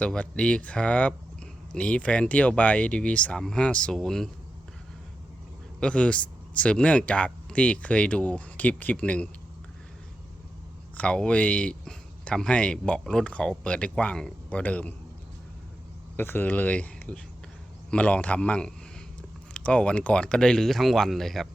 สวัสดีครับ หนีแฟนเที่ยวบาย ADV 350ก็คือสืบเนื่องจากที่เคยดูคลิปคลิปหนึ่ง เขาไปทำให้เบาะรถเขาเปิดได้กว้างกว่าเดิม ก็คือเลยมาลองทำมั่ง ก็วันก่อนก็ได้รื้อทั้งวันเลยครับ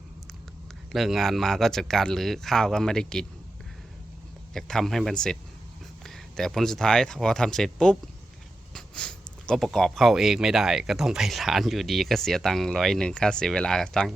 เลิกงานมาก็จัดการรื้อข้าวก็ไม่ได้กินอยากทำให้มันเสร็จ แต่ผลสุดท้ายพอทำเสร็จปุ๊บ ก็ประกอบเข้าเองไม่ได้ ก็ต้องไปร้านอยู่ดีก็เสียตังค์ร้อยหนึ่งค่าเสียเวลาตั้ง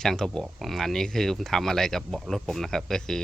ช่างเขาบอกประมาณนี้คือทำอะไรกับเบาะรถผมนะครับ ก็คือ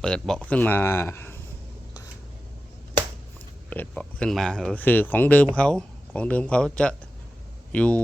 เปิดเบาะขึ้นมา เปิดเบาะขึ้นมาก็คือของเดิมเขาของเดิมเขาจะอยู่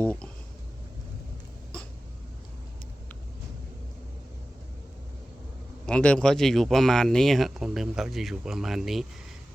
ของเดิมเขาจะอยู่ประมาณนี้ฮะของเดิมเขาจะอยู่ประมาณนี้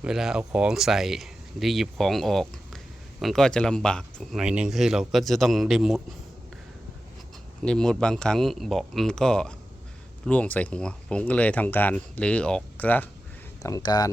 เวลาเอาของใส่หรือหยิบของออก มันก็จะลำบากหน่อยหนึ่งคือเราก็จะต้องได้มุดได้มุดบางครั้งเบาะมันก็ล่วงใส่หัว ผมก็เลยทำการหรือออกซะทำการ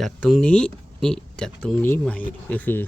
จัดตรงนี้นี่จัดตรงนี้ใหม่ก็คือ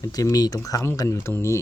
มันจะมีตรงค้ำกันอยู่ตรงนี้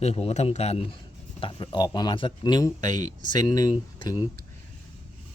คือผมก็ทำการตัดออกประมาณสักนิ้วไอเซนหนึ่งถึง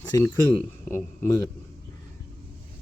เซนครึ่งโอ้มืด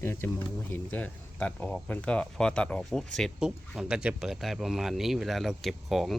เดี๋ยจะมองไม่เห็นก็ตัดออกมันก็พอตัดออกปุ๊บเสร็จปุ๊บมันก็จะเปิดได้ประมาณนี้ เวลาเราเก็บของ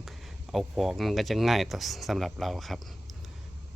เอาของมันก็จะง่ายต่อสำหรับเราครับ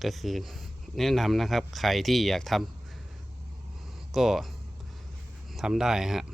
ก็คือแนะนำนะครับใครที่อยากทำก็ทำได้ฮะ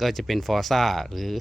ก็จะเป็นฟอร์ซ่าหรือ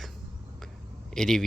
ADV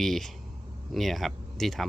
เนี่ยครับที่ท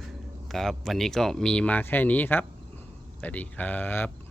ำครับวันนี้ก็มีมาแค่นี้ครับสวัสดีครับ